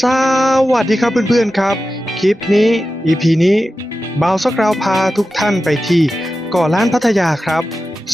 สวัสดีครับเพื่อนๆครับ คลิปนี้ EP นี้บ่าวสักราวพาทุกท่านไปที่เกาะล้านพัทยาครับ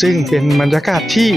ซึ่งเป็นบรรยากาศที่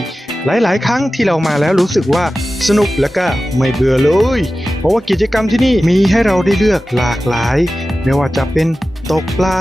หลายๆ ครั้งที่เรามาแล้วรู้สึกว่าสนุกและก็ไม่เบื่อเลย เพราะว่ากิจกรรมที่นี่มีให้เราได้เลือกหลากหลาย ไม่ว่าจะเป็นตกปลา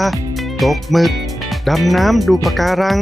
ตกหมึก ดำน้ำดูปะการัง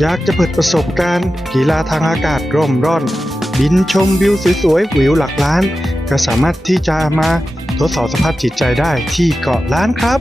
อยากจะเปิดประสบการณ์ กีฬาทางอากาศร่มร่อน บินชมวิวสวยๆวิวหลักล้าน ก็สามารถที่จะมาทดสอบสภาพจิตใจได้ที่เกาะล้านครับ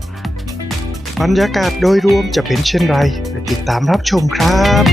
บรรยากาศโดยรวมจะเป็นเช่นไรไปติดตามรับชมครับ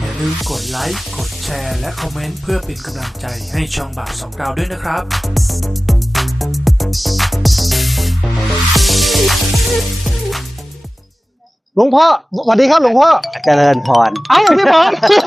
อย่าลืมกดไลค์กดแชร์และคอมเมนต์เพื่อเป็นกำลังใจให้ช่องบ่าวสองดาวด้วยนะครับหลวงพ่อสวัสดีครับหลวงพ่อเจริญพร เอ้าพี่ผมเฮ้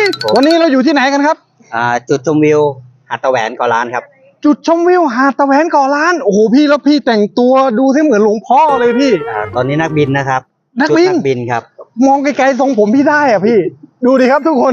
ยวันนี้เราอยู่ที่ไหนกันครับ อ่าจุดชมวิวหาดตะแหวนเกาะล้านครับ จุดชมวิวหาดตะแหวนเก่อล้าน โอ้โหพี่แล้วพี่แต่งตัวดูที่เหมือนหลวงพ่อเลยพี่ อ่าตอนนี้นักบินนะครับนักชุดบินนักบินครับมองไกลๆทรงผมพี่ได้อะพี่ ดูดิครับทุกคน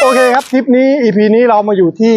โอเคครับทริปนี้ EP นี้เรามาอยู่ที่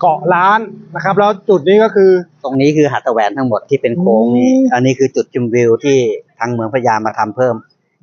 เกาะล้านนะครับ แล้วจุดนี้ก็คือ ตรงนี้คือหาดตะแหวนทั้งหมดที่เป็นโค้งนี่อืม อันนี้คือจุดชมวิวที่ทางเมืองพะยามาทำเพิ่ม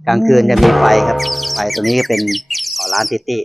กลางคืนจะมีไฟครับไฟตัวนี้ก็เป็น เกาะล้านซิตี้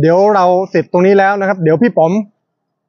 เดี๋ยวเราเสร็จตรงนี้แล้วนะครับ เดี๋ยวพี่ป๋อม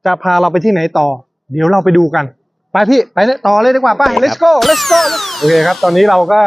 จะพาเราไปที่ไหนต่อ เดี๋ยวเราไปดูกัน ไปพี่ไปเลยต่อเลยดีกว่าไป้า let's go let's go โอเคครับ ตอนนี้เราก็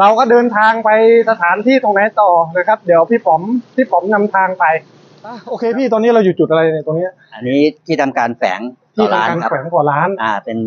เราก็เดินทางไปสถานที่ตรงไหนต่อนะครับ เดี๋ยวพี่ป๋อมพี่ป๋อมนำทางไปอะโอเคพี่ตอนนี้เราอยู่จุดอะไรเนี่ยตรงเนี้ยอันนี้ที่ทำการแฝงที่เกาะล้านทำการครับแขวงเกาะล้าน อ่า เป็น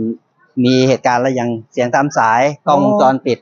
มีเหตุการณ์อะไรอย่างเสียงตามสายกล้องวงจรปิด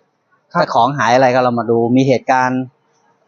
ครับถ้าของหายอะไรก็เรามาดู มีเหตุการณ์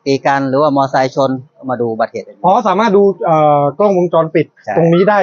ตีกันหรือว่ามอไซค์ชนก็มาดูอุบัติเหตุเพราะสามารถดูเอ่อกล้องวงจรปิดใช่ ตรงนี้ได้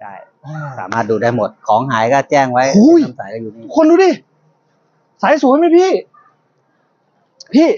ได้ สามารถดูได้หมด ของหายก็แจ้งไว้อุ้ยทำสายก็อยู่นี่ คนดูดิ สายสวยไหมพี่ พี่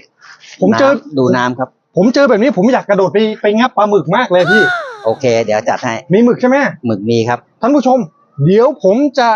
ผมเจอ น้ำดูน้ำครับ ผมเจอแบบนี้ผมอยากกระโดดไปไปงับปลาหมึกมากเลยพี่ โอเค เดี๋ยวจัดให้มีหมึกใช่ไหมหมึกมีครับ ท่านผู้ชม เดี๋ยวผมจะ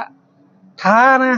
ท้านะ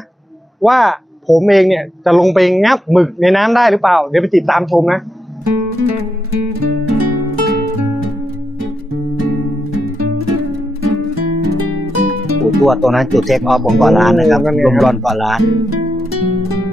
ว่าผมเองเนี่ยจะลงไปงับหมึกในน้ำได้หรือเปล่า เดี๋ยวไปติดตามชมนะ อู่ทวดตรงนั้นจุดเทคออฟของเกาะล้านนะครับโอ้นั่นไงรวมครับรอนเกาะล้าน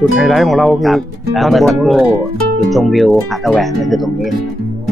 จุดไฮไลท์ของเราคืครัอบแล้วด้านเมื่อบสันกคนู้นรู่เลยจุดชมวิวหาดตะแหวนก็คือตรงนี้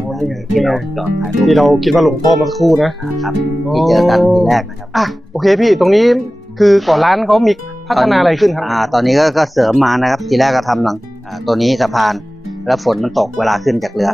โอ้นี่ไงที่เราจอดถ่ายรูปที่เราคิดว่าหลวงพ่อเมาสักครู่นะครับที่เจอกันทีแรกนะครับ อะโอเคพี่ตรงนี้คือก่อนร้านเขามีพัฒนาอะไรขึ้นครับ อ่า ตอนนี้ก็ก็เสริมมานะครับ ทีแรกก็ทำหลังอ่าตัวนี้สะพาน แล้วฝนมันตกเวลาขึ้นจากเรือ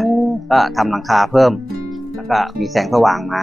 ก็ทำหลังคาเพิ่ม แล้วก็มีแสงสว่างมา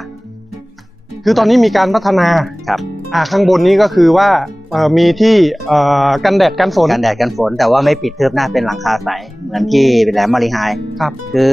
คือตอนนี้มีการพัฒนาครับ อ่าข้างบนนี้ก็คือว่าเอ่อมีที่เอ่อกันแดดกันฝน กันแดดกันฝนแต่ว่าไม่ปิดเทิบหน้าเป็นหลังคาใส เหมือนที่แหลมมารีไฮครับ คือ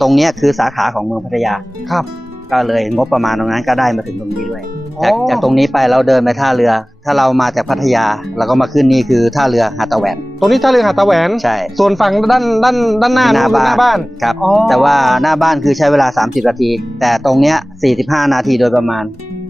ตรงเนี้ยคือสาขาของเมืองพัทยา ครับ ก็เลยงบประมาณตรงนั้นก็ได้มาถึงตรงนี้ด้วยอ๋อจากจากตรงนี้ไปเราเดินไปท่าเรือ ถ้าเรามาจากพัทยาเราก็มาขึ้นนี่คือท่าเรือหาดตะแหวนตรงนี้ท่าเรือหาดตะแหวนใช่ส่วนฝั่งด้านด้านด้านหน้าหน้าคือหน้าบ้านครับอ๋อแต่ว่าหน้าบ้านคือใช้เวลา 30 นาที แต่ตรงเนี้ย45 นาทีโดยประมาณ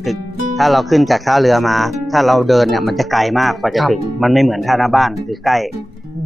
ถึงถ้าเราขึ้นจากท่าเรือมา ถ้าเราเดินเนี่ยมันจะไกลมากกว่าจะถึงมันไม่เหมือนท่าหน้าบ้านคือใกล้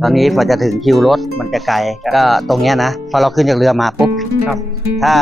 ตอนนี้กว่าจะถึงคิวรถมันจะไกลก็ตรงเนี้ยนะพอเราขึ้นจากเรือมาปุ๊บครับ ถ้า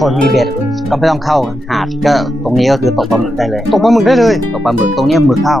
คนมีเบ็ดก็ไม่ต้องเข้าหาดก็ตรงนี้ก็คือตกปลาหมึกได้เลย ตกปลาหมึกได้เลยตกปลาหมึกตรงเนี้ยหมึกเข้า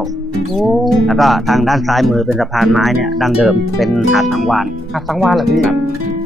โอ้แล้วก็ทางด้านซ้ายมือเป็นสะพานไม้เนี่ยดังเดิมเป็นหาดสังวานหาดสังวานเหรอพี่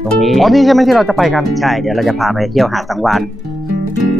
ตรงนี้อ๋อนี่ใช่ไหมที่เราจะไปกันใช่เดี๋ยวเราจะพาไปเที่ยวหาดสังวาน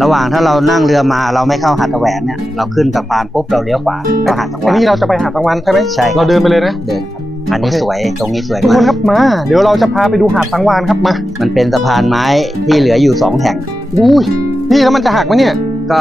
ระหว่างถ้าเรานั่งเรือมาเราไม่เข้าหาดตะแหวนเนี่ยเราขึ้นสะพานปุ๊บเราเลี้ยวขวาเข้าหาดสังอัวานนนี้เราจะไปหาดสังวานใช่ไหมใช่ครับเราเดินไปเลยนะเดินครับ อันนี้โอเคสวยตรงนี้สวยทุกมาคนก ครับมา เดี๋ยวเราจะพาไปดูหาดสังวานครับมามันเป็นสะพานไม้ที่เหลืออยู่สองแห่ง อุ้ยพี่แล้วมันจะหักไหมเนี่ยก็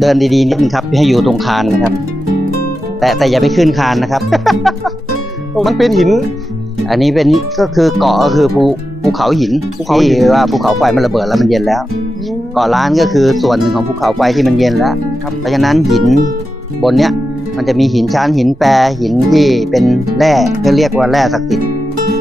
เดินดีๆนิดนึงครับให้อยู่ตรงคานนะครับ แต่แต่อย่าไปขึ้นคานนะครับมันเป็นหิน อันนี้เป็นก็คือเกาะก็คือภูภูเขาหินภูเขาหิน ที่ว่าภูเขาไฟมันระเบิดแล้วมันเย็นแล้ว เกาะล้านก็คือส่วนหนึ่งของภูเขาไฟที่มันเย็นแล้ว ครับ เพราะฉะนั้นหินบนเนี้ย มันจะมีหินชั้นหินแปรหินที่เป็นแร่ที่เรียกว่าแร่ศักดิ์สิทธิ์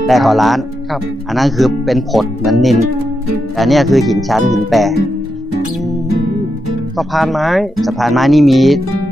แร่เกาะล้านครับ อันนั้นคือเป็นผดเหมือนนินแต่อันเนี้ยคือหินชั้นหินแปรสะพานไม้สะพานไม้นี่มี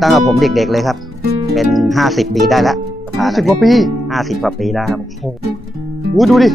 ตั้งแต่ผมเด็กๆเลยครับ เป็นห้าสิบปีได้แล้วสะพานสิบกว่าปีห้าสิบกว่าปีแล้วครับอุ้ยดูดิ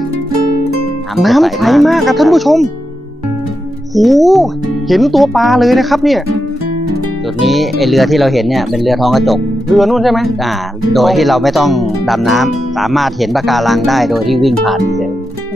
น้ำก็ใสมากอะท่านผู้ชมโหโอ้เห็นตัวปลาเลยนะครับเนี่ย จุดนี้ไอเรือที่เราเห็นเนี่ยเป็นเรือท้องกระจก เรือนู่นใช่ไหมอ่า โดยที่เราไม่ต้องดำน้ำสามารถเห็นปะการังได้โดยที่วิ่งผ่านเลย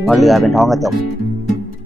เพราะเรือเป็นท้องกระจก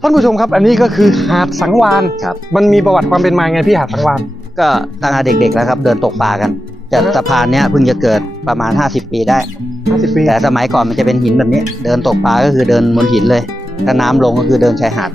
ท่านผู้ชมครับ อันนี้ก็คือหาดสังวานครับ มันมีประวัติความเป็นมาไงพี่หาดสังวาน ก็ตั้งแต่เด็กๆแล้วครับเดินตกปลากันแต่อ่าฮะสะพานเนี้ยเพิ่งจะเกิดประมาณ 50 ปีได้ 50 ปีแต่สมัยก่อนมันจะเป็นหินแบบนี้ เดินตกปลาก็คือเดินบนหินเลยถ้าน้ำลงก็คือเดินชายหาด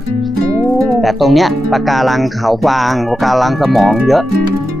แต่ตรงเนี้ยปะการังเขาฟางปะการังสมองเยอะ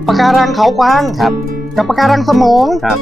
ปะการังเขากวางครับ กับปะการังสมองครับ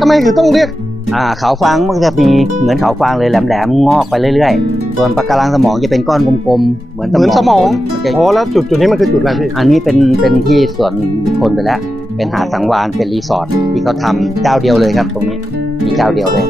ทำไมถึงต้องเรียก อ่าเขาฟางมันก็จะมีเหมือนเขาฟางเลยแหลมๆงอกไปเรื่อยๆ ส่วนปะการังสมองจะเป็นก้อนกลมๆเหมือนเหมือนสมองมันจะอ๋อแล้วจุดจุดนี้มันคือจุดอะไรพี่ อันนี้เป็นเป็นที่ส่วนบุคคลไปแล้ว เป็นหาดสังวานเป็นรีสอร์ทที่เขาทำเจ้าเดียวเลยครับ ตรงนี้มีเจ้าเดียวเลย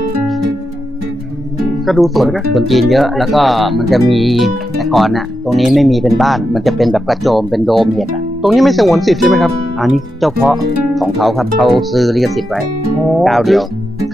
ก็ดูสวยนะคนจีนเยอะแล้วก็มันจะมีแต่ก่อนน่ะ ตรงนี้ไม่มีเป็นบ้าน มันจะเป็นแบบกระโจมเป็นโดมเห็ดอะ ตรงนี้ไม่สงวนสิทธิ์ใช่ไหมครับอันนี้เจ้าเพาะของเขาครับเขาซื้อลิขสิทธิ์ไว้เจ้าเดียว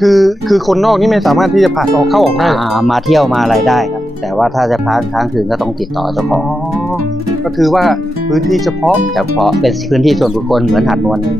คือคือคนนอกนี่ไม่สามารถที่จะผ่านออกเข้าออกได้อ่ามาเที่ยวมาอะไรได้ครับ แต่ว่าถ้าจะพักค้างคืนก็ต้องติดต่อเจ้าขอ๋อองก็ถือว่าพื้นที่เฉพาะเฉพาะเป็นพื้นที่ส่วนบุคคลเหมือนหาดนวลเลย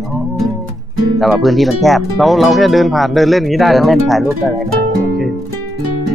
แต่ว่าพื้นที่มันแคบเราเราแค่เดินผ่านเดินเล่นอย่างนี้ได้เดินเนอะเล่นถ่ายรูปได้อะไรได้โอเค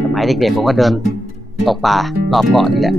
สมัยเด็กๆผมก็เดินตกปลารอบเกาะนี่แหละ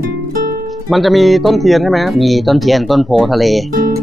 มันจะมีต้นเทียนใช่ไหมครับมีต้นเทียนต้นโพทะเล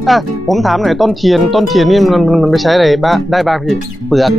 อะผมถามหน่อยต้นเทียนต้นเทียนนี่มันมันมันไปใช้อะไรบ้างได้บ้างพี่เปลือก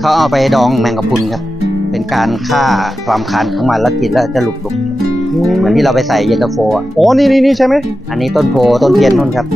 เขาเอาไปดองแมงกะพรุนครับ เป็นการฆ่าความคันของมันแล้วกินแล้วจะหลุกหลุกๆเหมือนที่เราไปใส่เย็นตาโฟอะอ๋อนี่นี่นี่ใช่ไหมอันนี้ต้นโพต้นเทียนนู่นครับ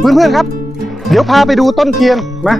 เพื่อนเพื่อนๆครับ เดี๋ยวพาไปดูต้นเทียนมา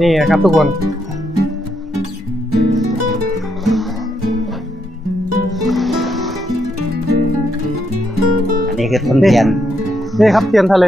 นี่นะครับทุกคน นนี้คือต้นเทียน นี่ครับเทียนทะเล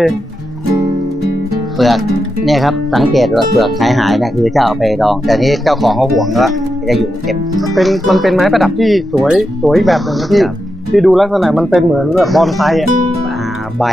เปลือกเนี่ยครับสังเกตว่าเปลือกหายหายๆเนี่ยคือจะเอาไปดอง แต่นี่เจ้าของเขาห่วงว่าจะอยู่เก็บเป็นมันเป็นไม้ประดับที่สวยสวยอีกแบบหนึ่งนะพี่ครับ ที่ดูลักษณะมันเป็นเหมือนแบบบอนไซอะ อ่าใบ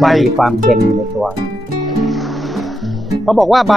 ใบ มีความเค็มอยู่ในตัว เขาบอกว่าใบ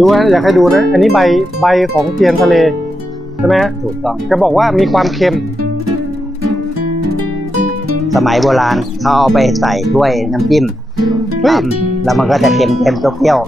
ดูนะอยากให้ดูนะ อันนี้ใบใบของเทียนทะเลใช่ไหมฮะถูกต้อง จะบอกว่ามีความเค็ม สมัยโบราณเขาเอาไปใส่ถ้วยน้ำจิ้มเฮ้ย ตำแล้วมันก็จะเค็มเค็มๆเปรี้ยว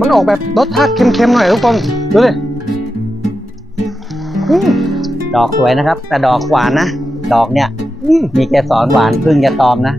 มันออกแบบรสชาติเค็มๆหน่อยทุกคน ดูดิอืมๆดอกสวยนะครับ แต่ดอกหวานนะ ดอกเนี่ย อืมมีเกสรหวานเพึ่งจะตอมนะ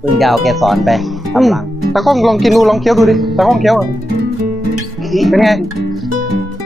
เพึ่งจะเอาเกสรไปทำรังตากล้องลองกินดูลองเคี้ยวดูดิตากล้องเคี้ยวอะเป็นไง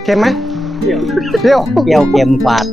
เค็มไหมเปรี้ยว เปรี้ยวเปรี้ยวเค็มฝาด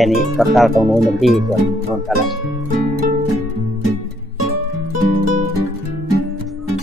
ค่นี้ก็เข้าตรงนู้นเป็นที่ส่วนโน้นก็แล้ว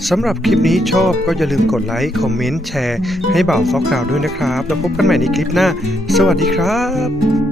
สำหรับคลิปนี้ชอบก็อย่าลืมกดไลค์ คอมเมนต์ แชร์ ให้บ่าวซอกกล่าวด้วยนะครับ แล้วพบกันใหม่ในคลิปหน้า สวัสดีครับ